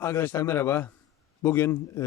Arkadaşlar merhaba. Bugün e,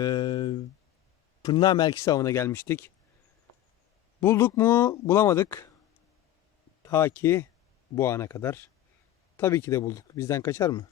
Pırnağı Melkisi avına gelmiştik. Bulduk mu? Bulamadık. Ta ki bu ana kadar. Tabii ki de bulduk. Bizden kaçar mı?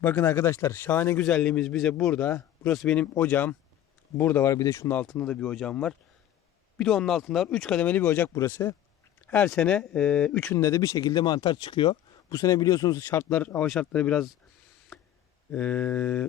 Bakın arkadaşlar şahane güzelliğimiz bize burada. Burası benim ocağım. Burada var bir de şunun altında da bir ocağım var. Bir de onun altında var. Üç kademeli bir ocak burası. Her sene e, üçünde de bir şekilde mantar çıkıyor. Bu sene biliyorsunuz şartlar, hava şartları biraz e,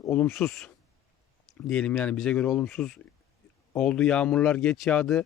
olumsuz diyelim yani bize göre olumsuz oldu. Yağmurlar geç yağdı.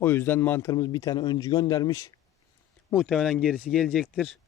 O yüzden mantarımız bir tane öncü göndermiş. Muhtemelen gerisi gelecektir.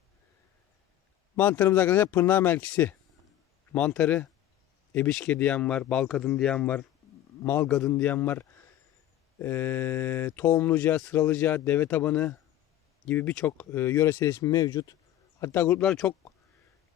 Mantarımız arkadaşlar pırnağı melkisi. Mantarı ebişke diyen var, bal kadın diyen var, mal kadın diyen var. E, tohumluca, sıralıca, deve tabanı gibi birçok e, yöresel ismi mevcut. Hatta gruplar çok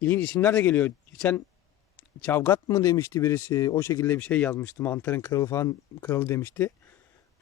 ilginç isimler de geliyor. Geçen Çavgat mı demişti birisi. O şekilde bir şey yazmıştı. Mantarın kralı falan kralı demişti.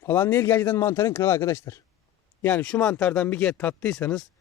Falan değil gerçekten mantarın kralı arkadaşlar. Yani şu mantardan bir kere tattıysanız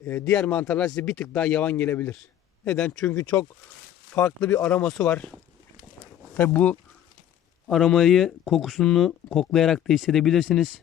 e, diğer mantarlar size bir tık daha yavan gelebilir. Neden? Çünkü çok farklı bir aroması var. Tabi bu aromayı kokusunu koklayarak da hissedebilirsiniz.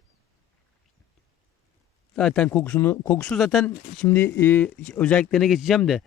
Zaten kokusunu kokusu zaten şimdi e, özelliklerine geçeceğim de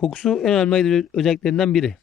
kokusu en önemli özelliklerinden biri.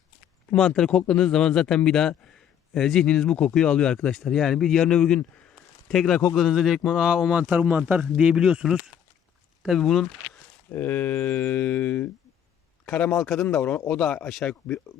Bu mantarı kokladığınız zaman zaten bir daha e, zihniniz bu kokuyu alıyor arkadaşlar. Yani bir yarın öbür gün tekrar kokladığınızda direkt aa o mantar bu mantar diyebiliyorsunuz. Tabi bunun e, karamal kadın da var. O da aşağı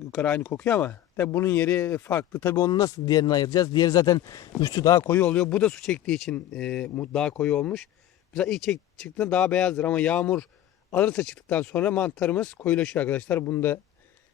yukarı aynı kokuyor ama tabi bunun yeri farklı. Tabi onu nasıl diğerini ayıracağız? Diğeri zaten üstü daha koyu oluyor. Bu da su çektiği için e, daha koyu olmuş. Mesela ilk çek, çıktığında daha beyazdır ama yağmur alırsa çıktıktan sonra mantarımız koyulaşıyor arkadaşlar. Bunu da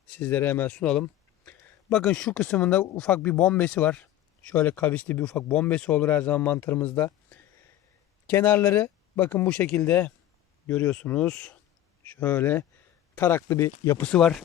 sizlere hemen sunalım. Bakın şu kısmında ufak bir bombesi var. Şöyle kavisli bir ufak bombesi olur her zaman mantarımızda. Kenarları bakın bu şekilde görüyorsunuz. Şöyle taraklı bir yapısı var.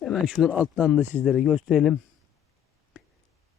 Hemen şuradan alttan da sizlere gösterelim.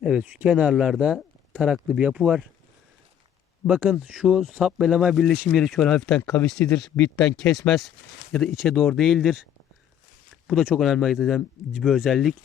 Evet şu kenarlarda taraklı bir yapı var. Bakın şu sap ve lamel birleşim yeri şöyle hafiften kavislidir. Bitten kesmez ya da içe doğru değildir. Bu da çok önemli bir özellik.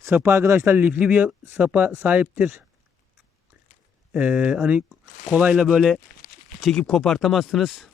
Sapı arkadaşlar lifli bir sapa sahiptir. Ee, hani kolayla böyle çekip kopartamazsınız.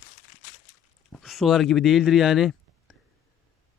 Sular gibi değildir yani.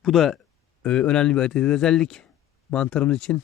Bu da e, önemli bir özellik mantarımız için.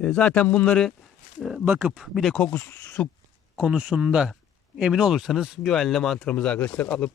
E, zaten bunları e, bakıp bir de kokusu konusunda emin olursanız güvenli mantarımızı arkadaşlar alıp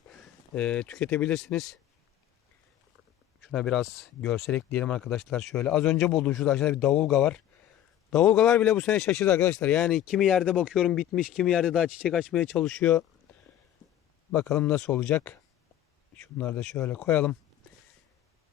e, tüketebilirsiniz. Şuna biraz görsel ekleyelim arkadaşlar şöyle. Az önce buldum şurada aşağıda bir davulga var. Davulgalar bile bu sene şaşırdı arkadaşlar. Yani kimi yerde bakıyorum bitmiş, kimi yerde daha çiçek açmaya çalışıyor. Bakalım nasıl olacak. Şunları da şöyle koyalım.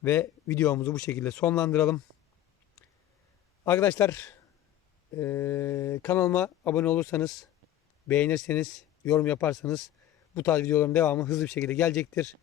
Ve videomuzu bu şekilde sonlandıralım. Arkadaşlar e, kanalıma abone olursanız beğenirseniz, yorum yaparsanız bu tarz videoların devamı hızlı bir şekilde gelecektir.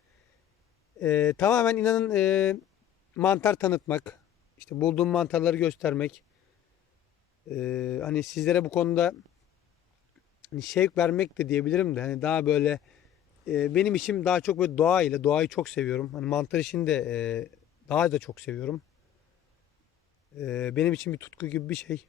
Ee, tamamen inanın e, mantar tanıtmak, işte bulduğum mantarları göstermek, ee, hani sizlere bu konuda hani şevk vermek de diyebilirim de hani daha böyle e, benim işim daha çok böyle doğa ile doğayı çok seviyorum. Hani mantar işini de e, daha da çok seviyorum. E, benim için bir tutku gibi bir şey.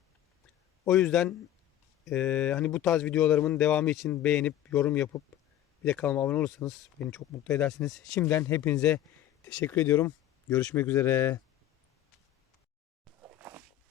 O yüzden ee, hani bu tarz videolarımın devamı için beğenip yorum yapıp bir de kanalıma abone olursanız beni çok mutlu edersiniz. Şimdiden hepinize teşekkür ediyorum. Görüşmek üzere.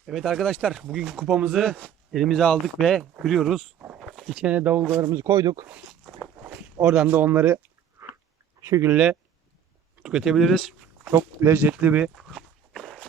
Evet arkadaşlar bugünkü kupamızı elimize aldık ve kırıyoruz. İçine davulgalarımızı koyduk. Oradan da onları şu şekilde tüketebiliriz. Çok lezzetli bir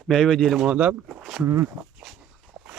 meyve diyelim ona da.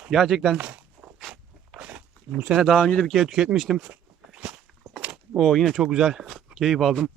Gerçekten bu sene daha önce de bir kere tüketmiştim. O yine çok güzel. Keyif aldım.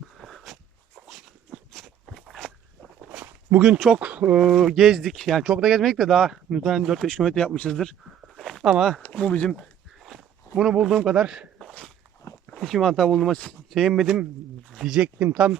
Bugün çok e, gezdik. Yani çok da gezmedik de daha muhtemelen 4-5 kilometre yapmışızdır. Ama bu bizim bunu bulduğum kadar hiç mantar bulduğuma sevmedim diyecektim. Tam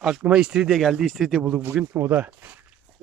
aklıma istiridye geldi. İstiridye bulduk bugün. O da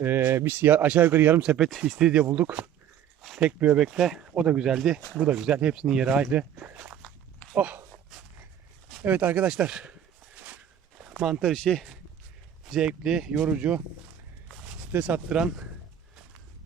e, biz aşağı yukarı yarım sepet istiridye bulduk. Tek bir öbekte. O da güzeldi. Bu da güzel. Hepsinin yeri ayrı. Oh. Evet arkadaşlar. Mantar işi zevkli, yorucu, stres attıran,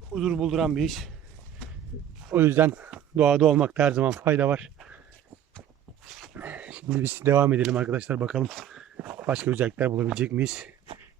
huzur bulduran bir iş. O yüzden doğada olmakta her zaman fayda var. Şimdi biz devam edelim arkadaşlar bakalım başka özellikler bulabilecek miyiz?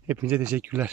Hepinize teşekkürler.